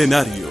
Milenario,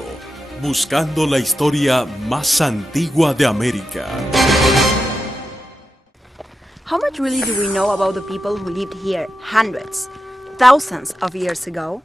buscando la historia más antigua de América. How much really do we know about the people who lived here hundreds, thousands of years ago?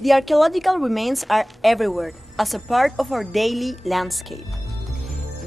The archaeological remains are everywhere as a part of our daily landscape.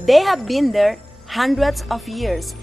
They have been there hundreds of years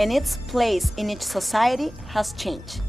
and its place in each society has changed.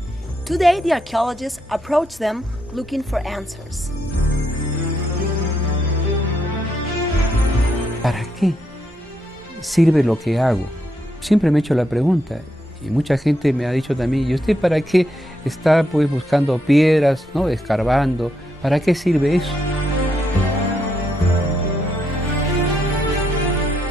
Today, the archaeologists approach them looking for answers. ¿Para qué sirve lo que hago? Siempre me he hecho la pregunta y mucha gente me ha dicho también, ¿y usted para qué está pues buscando piedras, no, escarbando? ¿Para qué sirve eso?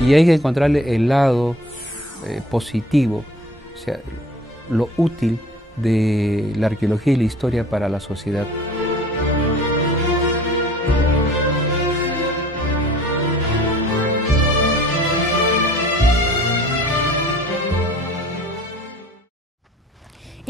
Y hay que encontrarle el lado eh, positivo, o sea, lo útil de la arqueología y la historia para la sociedad.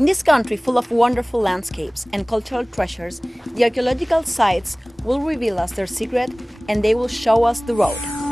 In this country full of wonderful landscapes and cultural treasures, the archaeological sites will reveal us their secret and they will show us the road.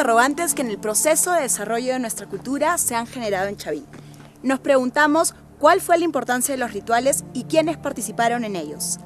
Interrogantes que en el proceso de desarrollo de nuestra cultura se han generado en Chavín. Nos preguntamos cuál fue la importancia de los rituales y quiénes participaron en ellos.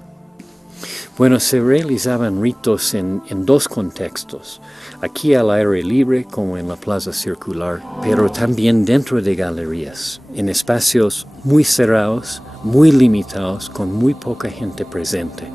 Bueno, se realizaban ritos en, en, dos contextos, aquí al aire libre como en la plaza circular, pero también dentro de galerías, en espacios muy cerrados, muy limitados, con muy poca gente presente,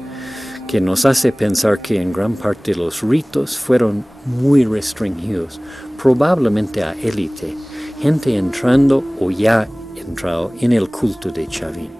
que nos hace pensar que en gran parte los ritos fueron muy restringidos, probablemente a élite, gente entrando o ya entrado en el culto de Chavín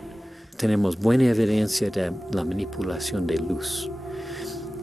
tenemos buena evidencia de la manipulación de luz.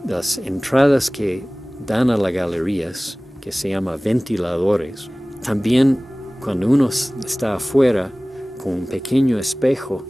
Las entradas que dan a las galerías, que se llaman ventiladores, también cuando uno está afuera con un pequeño espejo,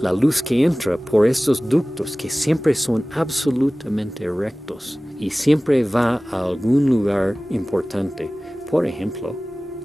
la luz que entra por estos ductos que siempre son absolutamente rectos y siempre va a algún lugar importante, por ejemplo,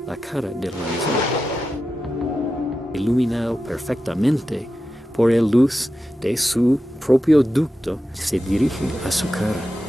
la cara del lanzador, iluminado perfectamente por el luz de su propio ducto se dirige a su cara.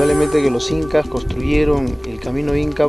Indudablemente que los incas construyeron el camino inca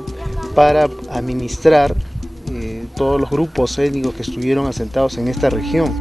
para administrar eh, todos los grupos étnicos que estuvieron asentados en esta región.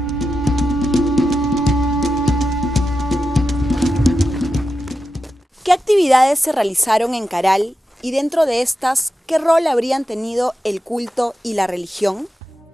¿Qué actividades se realizaron en Caral y dentro de estas, qué rol habrían tenido el culto y la religión?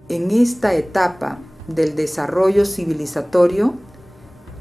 En esta etapa del desarrollo civilizatorio,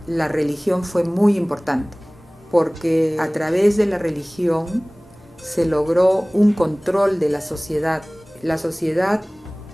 la religión fue muy importante, porque a través de la religión se logró un control de la sociedad. La sociedad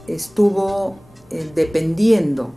estuvo eh, dependiendo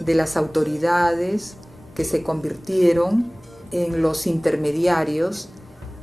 de las autoridades que se convirtieron en los intermediarios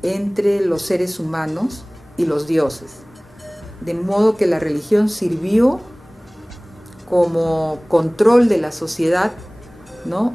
entre los seres humanos y los dioses. De modo que la religión sirvió como control de la sociedad, ¿no?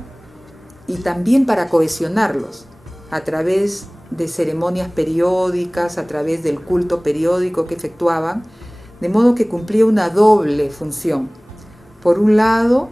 Y también para cohesionarlos a través de ceremonias periódicas, a través del culto periódico que efectuaban, de modo que cumplía una doble función. Por un lado,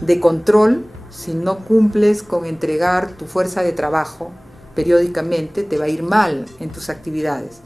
de control, si no cumples con entregar tu fuerza de trabajo periódicamente, te va a ir mal en tus actividades.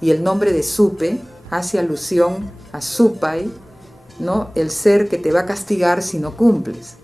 Y el nombre de Supe hace alusión a Supai, ¿no? el ser que te va a castigar si no cumples.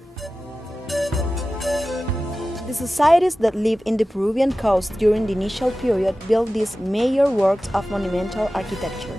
Societies that lived in the Peruvian coast during the initial period built these major works of monumental architecture,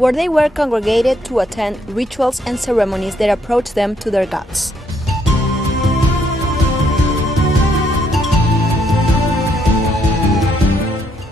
where they were congregated to attend rituals and ceremonies that approached them to their gods.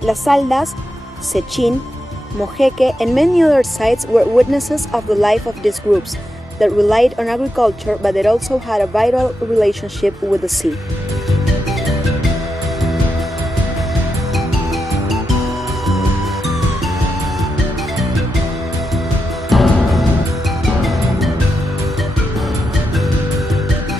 Las Aldas, Sechin, Mojeque, and many other sites were witnesses of the life of these groups that relied on agriculture but that also had a vital relationship with the sea.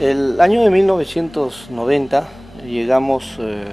El año de 1990 llegamos eh,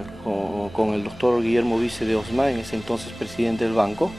con, el doctor Guillermo Vice de Osma, en ese entonces presidente del banco,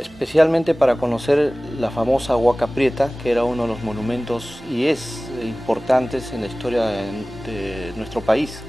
especialmente para conocer la famosa Huaca Prieta, que era uno de los monumentos y es importantes en la historia de, de nuestro país.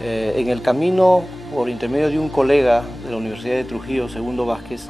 Eh, en el camino, por intermedio de un colega de la Universidad de Trujillo, Segundo Vázquez,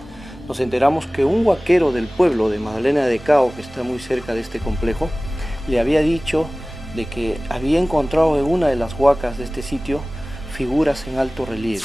nos enteramos que un huaquero del pueblo de Magdalena de Cao, que está muy cerca de este complejo, le había dicho de que había encontrado en una de las huacas de este sitio figuras en alto relieve.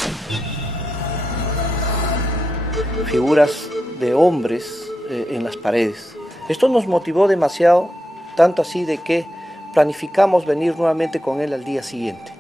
Figuras de hombres eh, en las paredes. Esto nos motivó demasiado, tanto así de que planificamos venir nuevamente con él al día siguiente.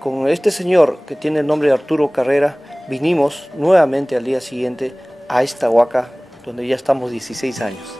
Con este señor, que tiene el nombre de Arturo Carrera, vinimos nuevamente al día siguiente a esta huaca, donde ya estamos 16 años.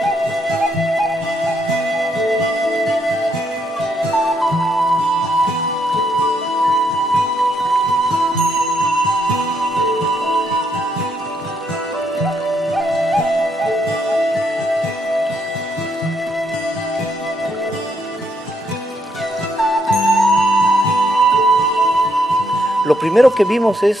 Lo primero que vimos es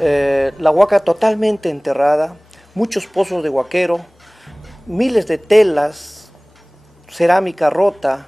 eh, la huaca totalmente enterrada, muchos pozos de huaquero, miles de telas, cerámica rota,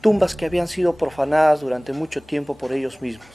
tumbas que habían sido profanadas durante mucho tiempo por ellos mismos.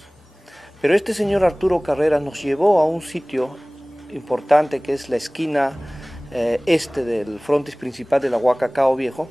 Pero este señor Arturo Carrera nos llevó a un sitio importante que es la esquina eh, este del frontis principal de la Huaca Cao Viejo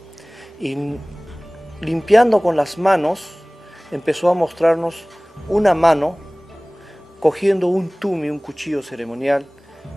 y limpiando con las manos empezó a mostrarnos una mano cogiendo un tumi, un cuchillo ceremonial,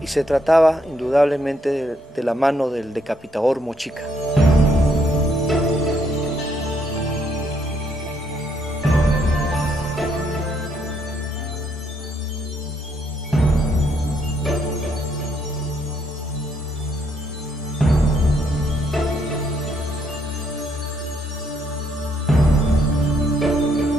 y se trataba indudablemente de, de la mano del decapitador Mochica.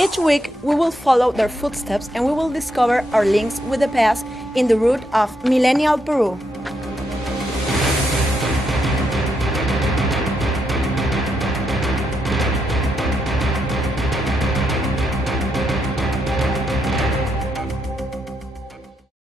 Each week, we will follow their footsteps and we will discover our links with the past in the route of Millennial Peru.